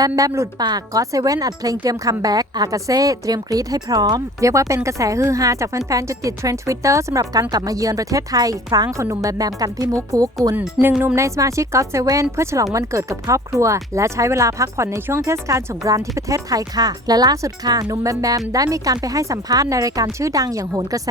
บมแบมหลุดปากก็เซเว่นอัดเพลงเตรียมคัมแบ็กอากาเซ่เตรียมกรีดให้พร้อม เรียกว่าเป็นกระแสฮือฮาจากแฟนๆจนติดเทรนด์ทวิตเตอร์สำหรับการกลับมาเยือนประเทศไทยอีกครั้งของหนุ่มแบมแบมกันพี่มุกภูกุลหนึ่งหนุ่มในสมาชิกก็เซเว่นเพื่อฉลองวันเกิดกับครอบครัว และใช้เวลาพักผ่อนในช่วงเทศกาลสงกรานต์ที่ประเทศไทยค่ะ และล่าสุดค่ะหนุ่มแบมแบมได้มีการไปให้สัมภาษณ์ในรายการชื่อดังอย่างโหนกระแส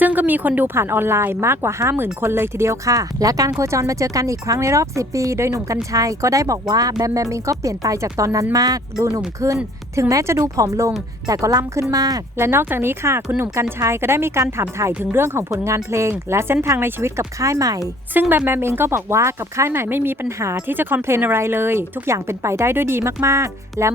ซึ่งก็มีคนดูผ่านออนไลน์มากกว่า 50,000 คนเลยทีเดียวค่ะ และการโคจรมาเจอกันอีกครั้งในรอบ 10 ปี โดยหนุ่มกัญชัยก็ได้บอกว่าแบมแบมเองก็เปลี่ยนไปจากตอนนั้นมาก ดูหนุ่มขึ้น ถึงแม้จะดูผอมลง แต่ก็ล่ำขึ้นมาก และนอกจากนี้ค่ะ คุณหนุ่มกัญชัยก็ได้มีการถามถ่ายถึงเรื่องของผลงานเพลง และเส้นทางในชีวิตกับค่ายใหม่ ซึ่งแบมแบมเองก็บอกว่ากับค่ายใหม่ไม่มีปัญหาที่จะคอมเพลนอะไรเลย ทุกอย่างเป็นไปได้ด้วยดีมากๆ และเ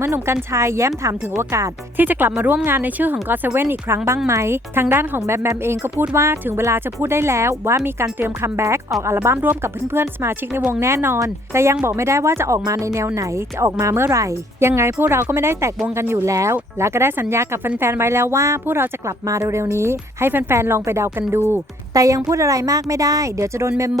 มื่อหนุ่มกัญชัยแย้มถามถึงโอกาส ที่จะกลับมาร่วมงานในชื่อของก็เซเว่นอีกครั้งบ้างไหม ทางด้านของแบมแบมเองก็พูดว่าถึงเวลาจะพูดได้แล้วว่ามีการเตรียมคัมแบ็กออกอัลบั้มร่วมกับเพื่อนๆสมาชิกในวงแน่นอน แต่ยังบอกไม่ได้ว่าจะออกมาในแนวไหนจะออกมาเมื่อไหร่ ยังไงพวกเราก็ไม่ได้แตกวงกันอยู่แล้ว แล้วก็ได้สัญญากับแฟนๆไว้แล้วว่าพวกเราจะกลับมาเร็วๆนี้ ให้แฟนๆลองไปเดากันดู แต่ยังพูดอะไรมากไม่ได้ เดี๋ยวจะโดนเมมเบ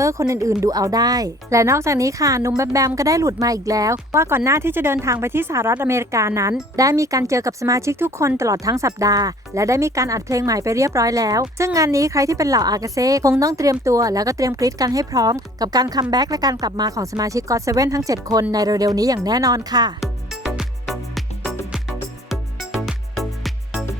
อร์คนอื่นๆดูเอาได้ และนอกจากนี้ค่ะนุ่มแบมแบมก็ได้หลุดมาอีกแล้ว ว่าก่อนหน้าที่จะเดินทางไปที่สหรัฐอเมริกานั้น ได้มีการเจอกับสมาชิกทุกคนตลอดทั้งสัปดาห์ และได้มีการอัดเพลงใหม่ไปเรียบร้อยแล้ว ซึ่งงานนี้ใครที่เป็นเหล่าอากาเซ่คงต้องเตรียมตัวแล้วก็เตรียมกรีดกันให้พร้อม กับการคัมแบ็กและการกลับมาของสมาชิกก็อตเซเว่นทั้ง 7 คนในเร็วๆนี้อย่างแน่นอนค่ะ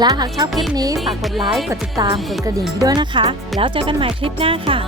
และหากชอบคลิปนี้ฝากกดไลค์ กดติดตาม กดกระดิ่งให้ด้วยนะคะ แล้วเจอกันใหม่คลิปหน้าค่ะ